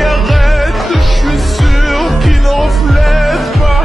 arrête, je suis sûr qu'il ne pas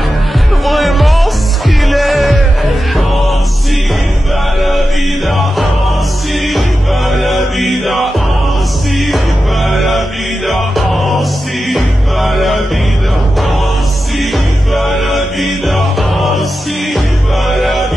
vraiment ce qu'il est. Ainsi va la vida, ainsi va la vida, ainsi va la vida, ainsi va la vida, ainsi va la vida, ainsi va la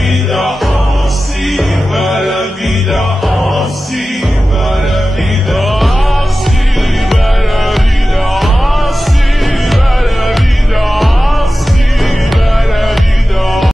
ainsi la la vida.